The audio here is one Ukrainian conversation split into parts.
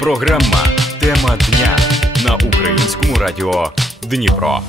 Програма Тема дня на українському радіо Дніпро.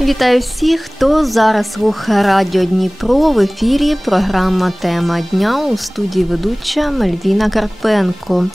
Вітаю всіх, хто зараз слухає Радіо Дніпро в ефірі. Програма Тема дня у студії ведуча Мельвіна Карпенко.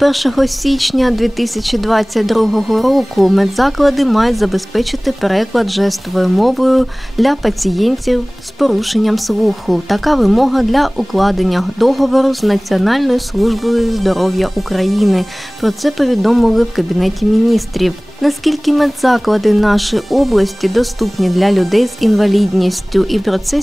З 1 січня 2022 року медзаклади мають забезпечити переклад жестовою мовою для пацієнтів з порушенням слуху. Така вимога для укладення договору з Національною службою здоров'я України. Про це повідомили в Кабінеті міністрів. Наскільки медзаклади нашої області доступні для людей з інвалідністю, і про це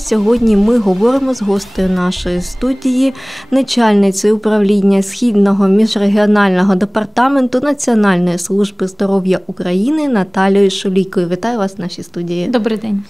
сьогодні ми говоримо з гостею нашої студії, начальницею управління східного міжрегіонального департаменту Національної служби здоров'я України Наталією Шулікою. Вітаю вас в нашій студії. Добрий день.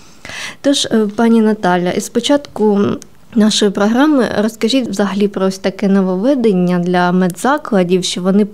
Тож, е, пані Наталя, із початку. Нашої програми розкажіть взагалі про ось таке нововведення для медзакладів, що вони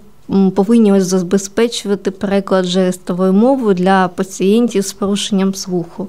повинні забезпечувати переклад жестовою мовою для пацієнтів з порушенням слуху.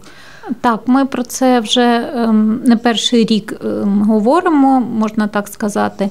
Так, ми про це вже ем, не перший рік ем, говоримо, можна так сказати.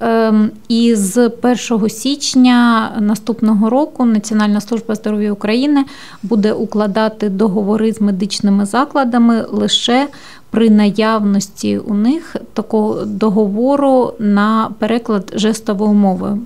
Ем, і з 1 січня наступного року Національна служба здоров'я України буде укладати договори з медичними закладами лише при наявності у них такого договору на переклад жестовою мовою.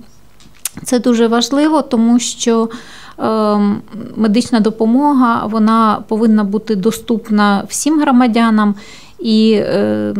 Це дуже важливо, тому що ем, медична допомога вона повинна бути доступна всім громадянам. І е,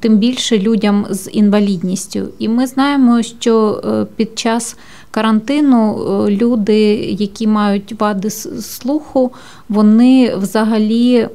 тим більше людям з інвалідністю. І ми знаємо, що е, під час карантину е, люди, які мають вади слуху, вони взагалі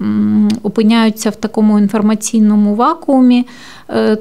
опиняються в такому інформаційному вакуумі,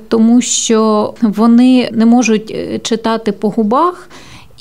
тому що вони не можуть читати по губах.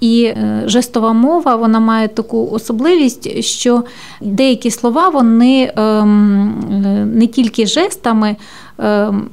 І е, жестова мова вона має таку особливість, що деякі слова вони ем, е, не тільки жестами ем,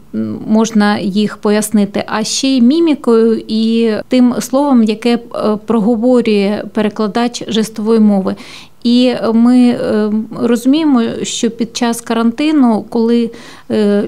можна їх пояснити, а ще й мімікою і тим словом, яке е, проговорює перекладач жестової мови. І ми ем, розуміємо, що під час карантину, коли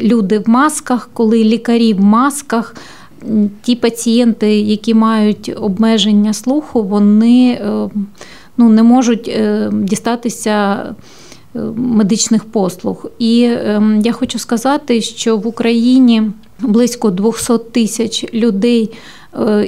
люди в масках, коли лікарі в масках ті пацієнти, які мають обмеження слуху, вони е, ну, не можуть е, дістатися е, медичних послуг. І я хочу сказати, що в Україні близько 200 тисяч людей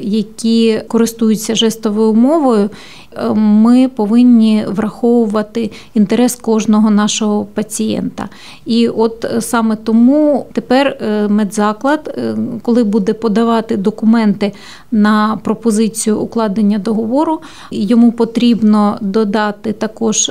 які користуються жестовою мовою, е, ми повинні враховувати інтерес кожного нашого пацієнта. І от е, саме тому тепер медзаклад, коли буде подавати документи на пропозицію укладення договору, йому потрібно додати також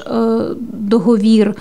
договір.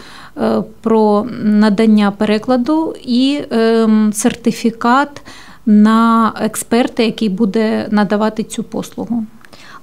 Про надання перекладу і ем, сертифікат на експерта, який буде надавати цю послугу.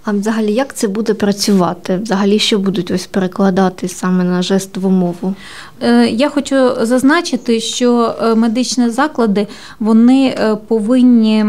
А взагалі як це буде працювати? Взагалі, що будуть ось перекладати саме на жестову мову? Е, я хочу зазначити, що е, медичні заклади вони е, повинні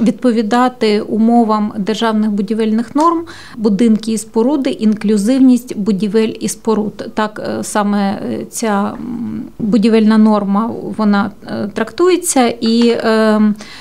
відповідати умовам державних будівельних норм, будинки і споруди, інклюзивність будівель і споруд. Так саме ця будівельна норма вона трактується і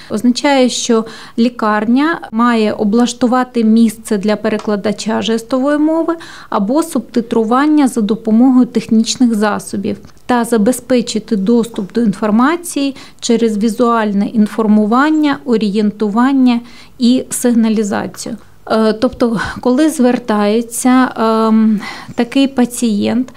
означає, що лікарня має облаштувати місце для перекладача жестової мови або субтитрування за допомогою технічних засобів та забезпечити доступ до інформації через візуальне інформування, орієнтування і сигналізацію. Е, тобто, коли звертається ем, такий пацієнт,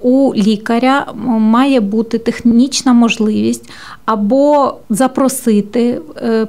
у лікаря має бути технічна можливість або запросити е,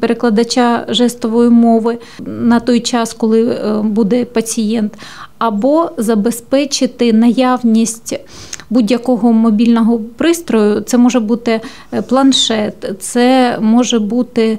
перекладача жестової мови на той час, коли е, буде пацієнт, або забезпечити наявність будь-якого мобільного пристрою. Це може бути е, планшет, це може бути,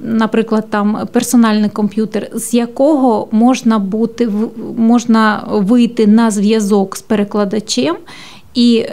наприклад, там персональний комп'ютер, з якого можна бути можна вийти на зв'язок з перекладачем, і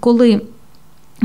коли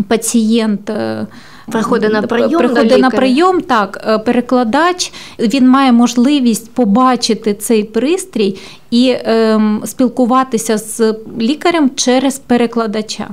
пацієнт е, приходить на прийом, приходить на прийом, так е, перекладач він має можливість побачити цей пристрій і ем, спілкуватися з лікарем через перекладача.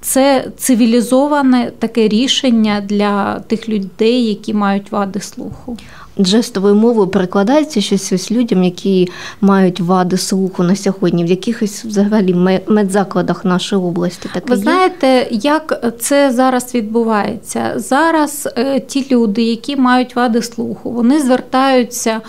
це цивілізоване таке рішення для тих людей, які мають вади слуху. Жестовою мовою перекладається щось ось людям, які мають вади слуху на сьогодні, в якихось взагалі медзакладах нашої області. Таке Ви знаєте, як це зараз відбувається? Зараз е, ті люди, які мають вади слуху, вони звертаються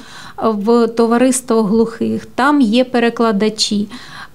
в товариство глухих, там є перекладачі.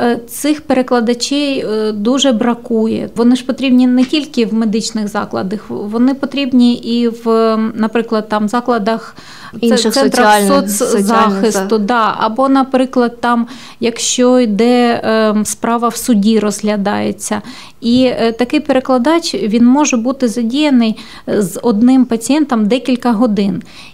Е, цих перекладачей е, дуже бракує. Вони ж потрібні не тільки в медичних закладах, вони потрібні і в, наприклад, там закладах інших центрах соцзахисту. Да. Або, наприклад, там, якщо йде ем, справа в суді, розглядається. І е, такий перекладач він може бути задіяний з одним пацієнтом декілька годин.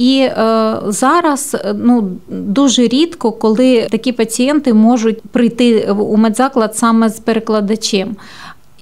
І е, зараз ну дуже рідко, коли такі пацієнти можуть прийти у медзаклад саме з перекладачем.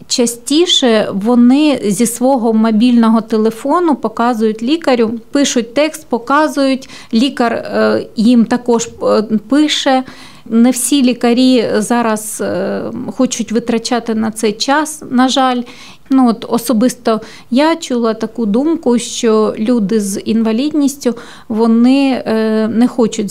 Частіше вони зі свого мобільного телефону показують лікарю, пишуть текст, показують, лікар е, їм також е, пише. Не всі лікарі зараз е, хочуть витрачати на цей час, на жаль. Ну от Особисто я чула таку думку, що люди з інвалідністю вони е, не хочуть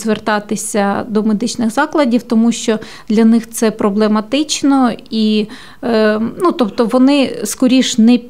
звертатися до медичних закладів, тому що для них це проблематично, і е, ну, тобто вони скоріш не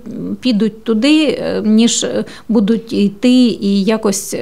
підуть туди, ніж будуть йти і якось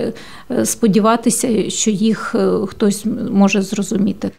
сподіватися, що їх хтось може зрозуміти.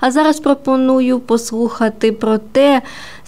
А зараз пропоную послухати про те,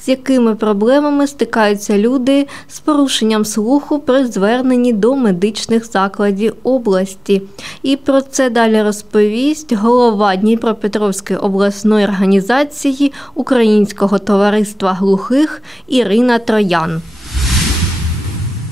з якими проблемами стикаються люди з порушенням слуху при зверненні до медичних закладів області. І про це далі розповість голова Дніпропетровської обласної організації Українського товариства глухих Ірина Троян.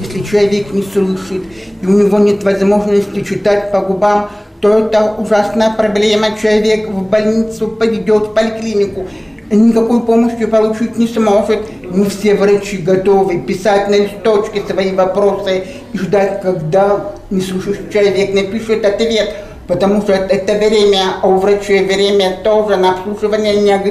Если человек не слышит, и у него нет возможности читать по губам, то это ужасная проблема. Человек в больницу поведет, в поликлинику, никакой помощи получить не сможет. Мы все врачи готовы писать на листочке свои вопросы и ждать, когда неслышащий человек напишет ответ. Потому что это время, а у врачей время тоже на обслуживание не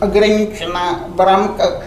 ограничено в рамках.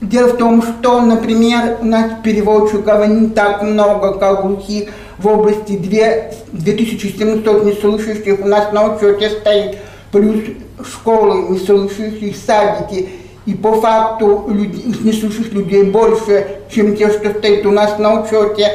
Дело в том, что, например, у нас переводчиков не так много, как глухих, в области 2700 неслышащих у нас на учете стоит, плюс школы неслышащих, садики. И по факту людей, неслышащих людей больше, чем те, что стоит у нас на учете.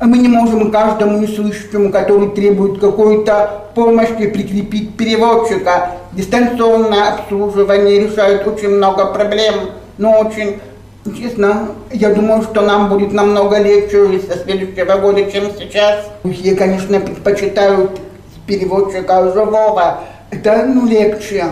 Мы не можем каждому неслышащему, который требует какой-то помощи, прикрепить переводчика. Дистанционное обслуживание решает очень много проблем, но очень Честно, я думаю, что нам будет намного легче со следующего года, чем сейчас. Я, конечно, предпочитаю переводчика живого. Это ну, легче.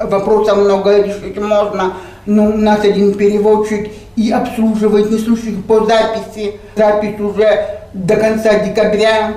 Вопросов много решить можно. Но у нас один переводчик и обслуживает неслушных по записи. Запись уже до конца декабря.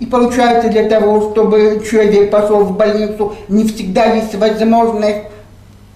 И получается для того, чтобы человек пошел в больницу, не всегда есть возможность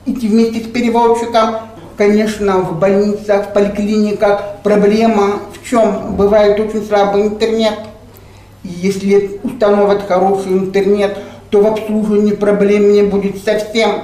идти вместе с переводчиком. Конечно, в больницах, в поликлиниках проблема в чем? Бывает очень слабый интернет. И если установят хороший интернет, то в обслуживании проблем не будет совсем.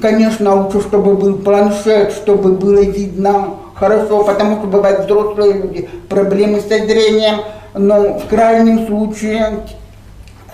Конечно, лучше, чтобы был планшет, чтобы было видно хорошо, потому что бывают взрослые люди, проблемы со зрением, но в крайнем случае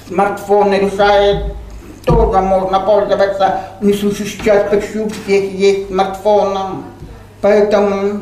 смартфон решает тоже можно пользоваться. Не сейчас почти у всех есть смартфоном. Поэтому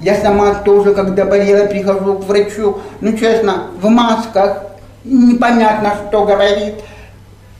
я сама тоже, когда болела, прихожу к врачу, ну честно, в масках, непонятно, что говорит.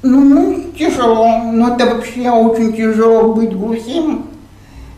Ну, ну тяжело, но это вообще очень тяжело быть глухим.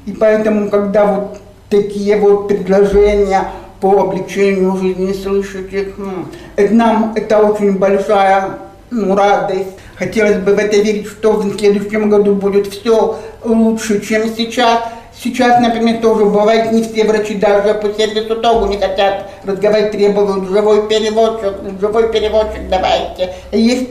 И поэтому, когда вот такие вот предложения по облегчению жизни слышащих, ну, это нам это очень большая ну, радость. Хотелось бы в это верить, что в следующем году будет все лучше, чем сейчас. Сейчас, например, тоже бывает, не все врачи даже по сервису ТОГу не хотят разговаривать, требуют живой переводчик, живой переводчик давайте. Есть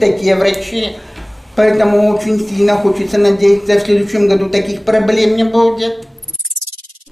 такие врачи, поэтому очень сильно хочется надеяться, в следующем году таких проблем не будет.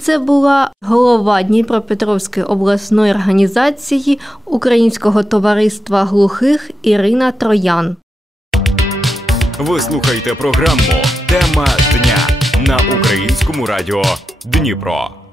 Це була голова Дніпропетровської обласної організації Українського товариства глухих Ірина Троян. Ви слухаєте програму Тема дня. на українському радіо Дніпро.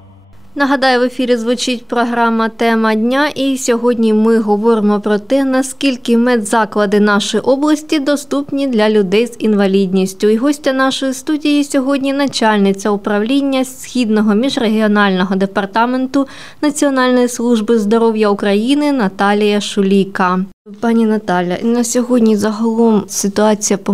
Нагадаю, в ефірі звучить програма Тема дня, і сьогодні ми говоримо про те, наскільки медзаклади нашої області доступні для людей з інвалідністю. І гостя нашої студії сьогодні начальниця управління Східного міжрегіонального департаменту Національної служби здоров'я України Наталія Шуліка. Пані Наталя, на сьогодні загалом ситуація по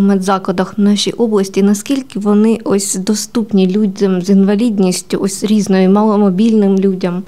медзакладах в нашій області, наскільки вони ось доступні людям з інвалідністю, ось різною маломобільним людям?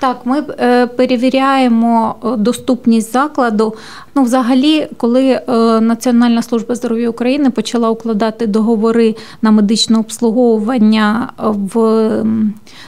Так, ми е, перевіряємо е, доступність закладу. Ну, взагалі, коли е, Національна служба здоров'я України почала укладати договори на медичне обслуговування в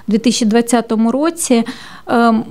2020 році,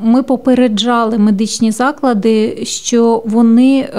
ми попереджали медичні заклади, що вони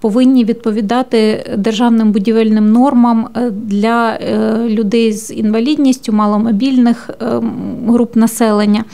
повинні відповідати державним будівельним нормам для людей з інвалідністю, маломобільних груп населення.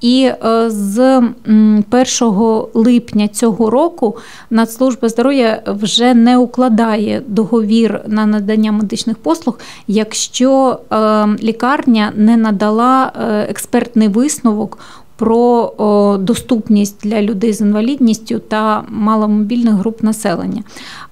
І е, з 1 липня цього року Нацслужба здоров'я вже не укладає договір на надання медичних послуг, якщо е, лікарня не надала е, експертний висновок про доступність для людей з інвалідністю та маломобільних груп населення.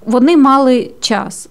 Вони мали час.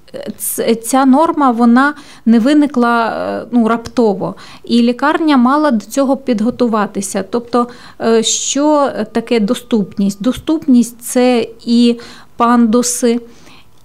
Ця норма вона не виникла е, ну, раптово, і лікарня мала до цього підготуватися. Тобто, е, що таке доступність? Доступність це і пандуси.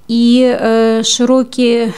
І е, широкі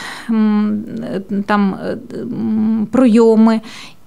там пройоми,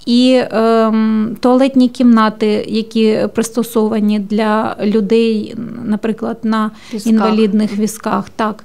і е, туалетні кімнати, які пристосовані для людей, наприклад, на візках. інвалідних візках. Так.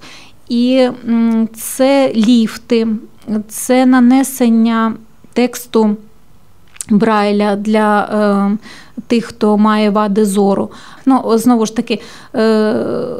І це ліфти, це нанесення тексту Брайля для е, тих, хто має вади зору. Ну, Знову ж таки, е,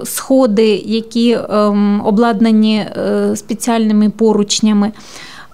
сходи, які е, обладнані е, спеціальними поручнями.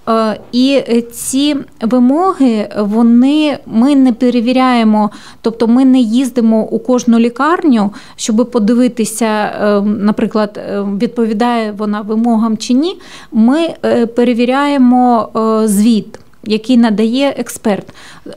Е, і ці вимоги вони ми не перевіряємо, тобто ми не їздимо у кожну лікарню, щоб подивитися, е, наприклад, е, відповідає вона вимогам чи ні. Ми перевіряємо звіт який надає експерт.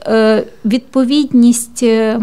Е, відповідність е,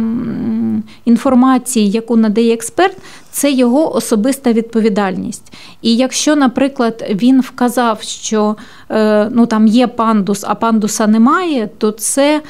інформації, яку надає експерт, це його особиста відповідальність. І якщо, наприклад, він вказав, що е, ну, там є пандус, а пандуса немає, то це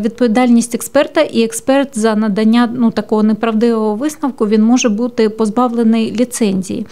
відповідальність експерта, і експерт за надання ну, такого неправдивого висновку він може бути позбавлений ліцензії.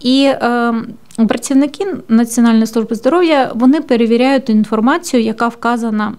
І Працівники Національної служби здоров'я вони перевіряють інформацію, яка вказана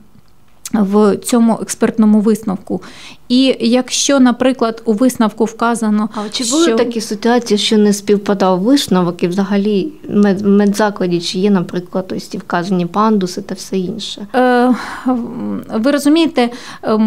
в цьому експертному висновку. І якщо, наприклад, у висновку вказано, а чи були що... такі ситуації, що не співпадав висновок і взагалі в медзакладі, чи є, наприклад, ось ті вказані пандуси та все інше? Е, Ви розумієте, ем,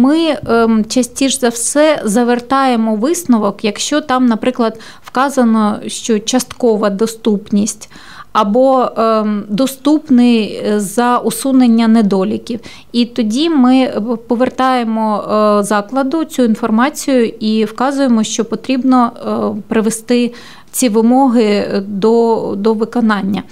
ми ем, частіше за все завертаємо висновок, якщо там, наприклад, вказано, що часткова доступність або ем, доступний е, за усунення недоліків. І тоді ми повертаємо е, закладу цю інформацію і вказуємо, що потрібно е, привести ці вимоги до, до виконання.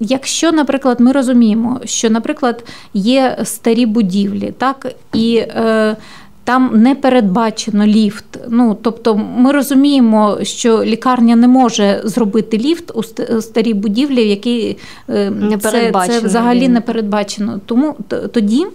Якщо, наприклад, ми розуміємо, що, наприклад, є старі будівлі, так і е, там не передбачено ліфт. Ну тобто, ми розуміємо, що лікарня не може зробити ліфт у старій будівлі, в якій е, не це, це взагалі не передбачено. Тому тоді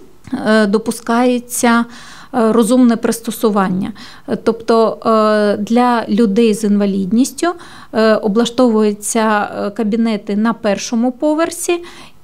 е, допускається. Е, розумне пристосування, тобто для людей з інвалідністю облаштовуються кабінети на першому поверсі,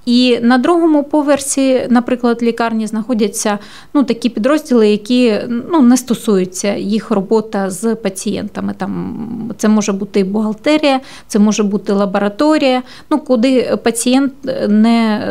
і на другому поверсі, наприклад, лікарні знаходяться ну, такі підрозділи, які ну, не стосуються їх робота з пацієнтами. Там Це може бути бухгалтерія, це може бути лабораторія, ну, куди пацієнт не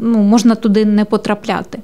ну, можна туди не потрапляти.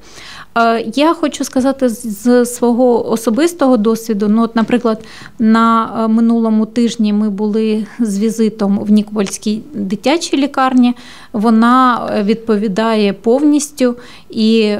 Я хочу сказати з свого особистого досвіду. Ну, от, Наприклад, на е, минулому тижні ми були з візитом в Нікопольській дитячій лікарні. Вона е, відповідає повністю і,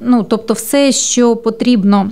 ну, тобто, все, що потрібно.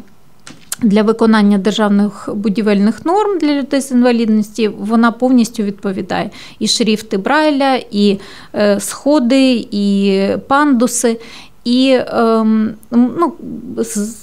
для виконання державних будівельних норм для людей з інвалідності вона повністю відповідає і шрифти Брайля, і е, сходи, і пандуси. І ем, ну,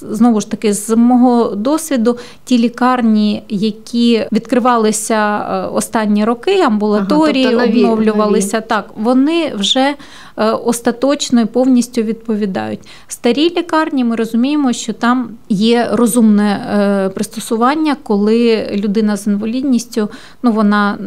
знову ж таки, з мого досвіду, ті лікарні, які відкривалися е, останні роки, амбулаторії ага, тобто нові, обновлювалися, нові. так вони вже остаточно і повністю відповідають. Старі лікарні ми розуміємо, що там є розумне е, пристосування, коли людина з інвалідністю ну, вона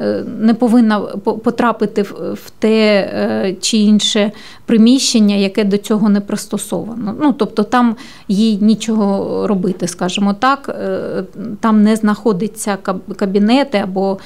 е, не повинна потрапити в те чи інше приміщення, яке до цього не пристосовано. Ну, Тобто там їй нічого робити, скажімо так, там не знаходиться кабінети або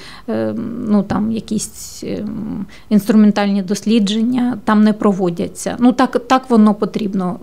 ну, там якісь ем, інструментальні дослідження дослідження там не проводяться. Ну так так воно потрібно,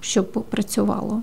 щоб працювало.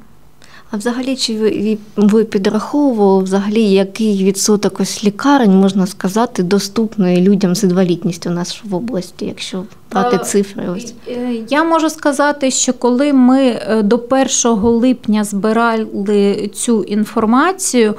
А взагалі, чи ви ви підраховували взагалі, який відсоток ось лікарень, можна сказати, доступний людям з інвалідністю у нас в області, якщо брати цифри? Ось е, я можу сказати, що коли ми е, до 1 липня збирали цю інформацію,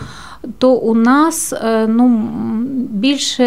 то у нас е, ну, більше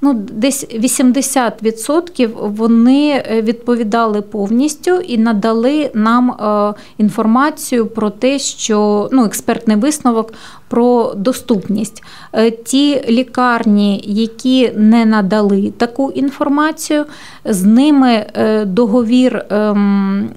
ну, десь 80% вони е, відповідали повністю і надали нам е, інформацію про те, що ну, експертний висновок про доступність. Е, ті лікарні, які не надали таку інформацію, з ними договір ем,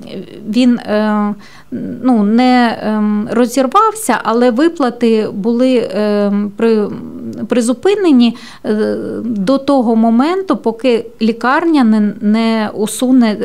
він ну, не ем, розірвався, але виплати були ем, призупинені до того моменту, поки лікарня не не усуне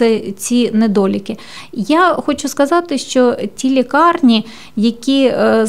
е, ці недоліки. Я хочу сказати, що ті лікарні, які е,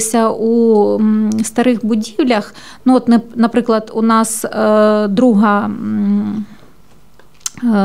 знаходилися у старих будівлях, ну от, наприклад, у нас е, друга.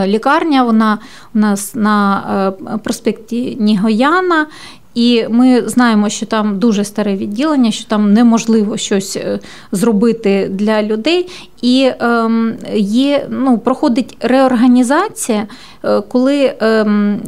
Лікарня, вона у нас на проспекті Нігояна, і ми знаємо, що там дуже старе відділення, що там неможливо щось е, зробити для людей. І ем, є, ну, проходить реорганізація, е, коли ем,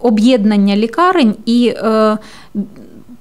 об'єднання лікарень і е,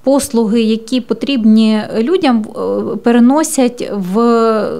послуги, які потрібні людям, е, переносять в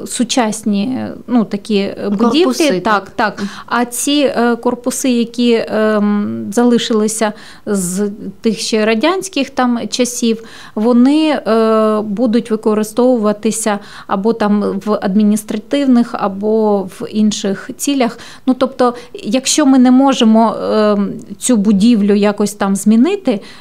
сучасні ну, такі будівлі. Корпуси, так, так. А ці е, корпуси, які ем, залишилися з тих ще радянських там часів, вони е, будуть використовуватися або там в адміністративних, або в інших цілях. Ну тобто, якщо ми не можемо ем, цю будівлю якось там змінити,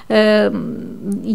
ем,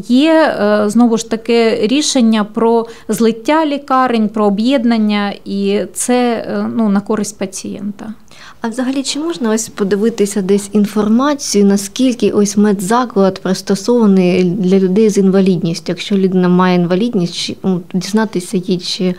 є є е, знову ж таки рішення про злиття лікарень, про об'єднання, і це е, ну, на користь пацієнта. А взагалі, чи можна ось подивитися десь інформацію, наскільки ось медзаклад пристосований для людей з інвалідністю? Якщо людина має інвалідність, чи ну, дізнатися їй, чи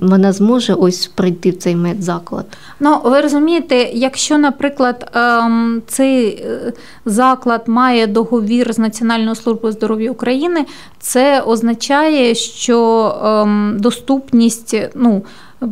вона зможе ось прийти в цей медзаклад? Ну, ви розумієте, якщо, наприклад, ем, цей е, заклад має договір з Національною службою здоров'я України, це означає, що ем, доступність, ну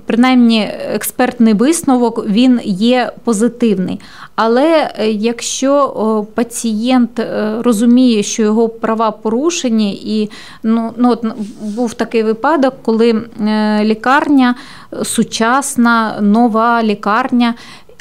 принаймні експертний висновок він є позитивний. Але е, якщо пацієнт е, розуміє, що його права порушені, і ну, ну от був такий випадок, коли е, лікарня сучасна, нова лікарня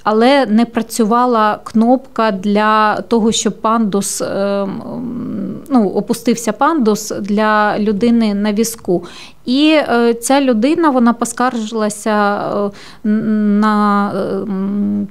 але не працювала кнопка для того, щоб пандус ну, опустився пандус для людини на візку. І е, ця людина вона поскаржилася е, на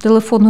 телефон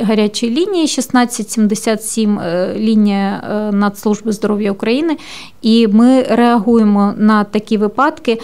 гарячої лінії 1677 лінія Нацслужби здоров'я України. І ми реагуємо на такі випадки.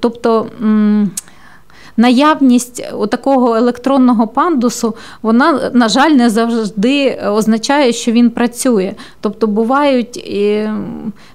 Тобто наявність такого електронного пандусу, вона, на жаль, не завжди означає, що він працює. Тобто бувають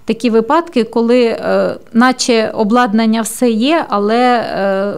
такі випадки, коли, е, наче обладнання все є, але е,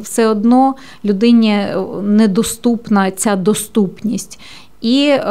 все одно людині недоступна ця доступність. І е,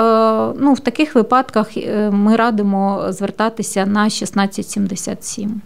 ну, в таких випадках ми радимо звертатися на 1677.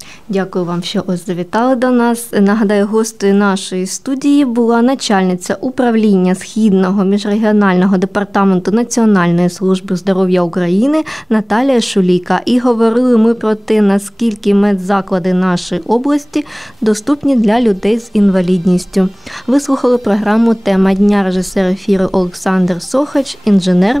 Дякую вам, що ось завітали до нас. Нагадаю, гостею нашої студії була начальниця управління Східного міжрегіонального департаменту Національної служби здоров'я України Наталія Шуліка. І говорили ми про те, наскільки медзаклади нашої області доступні для людей з інвалідністю. Ви слухали програму Тема дня режисер ефіру Олександр Сохач, інженер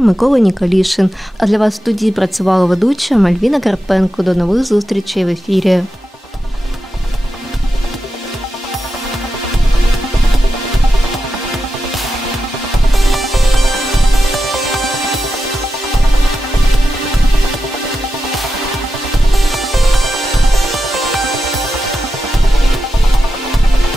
Микола Ніколішин. А для вас в студії працювала ведуча Мальвіна Карпенко. До нових зустрічей в ефірі.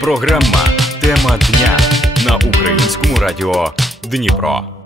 Програма Тема дня на українському радіо Дніпро.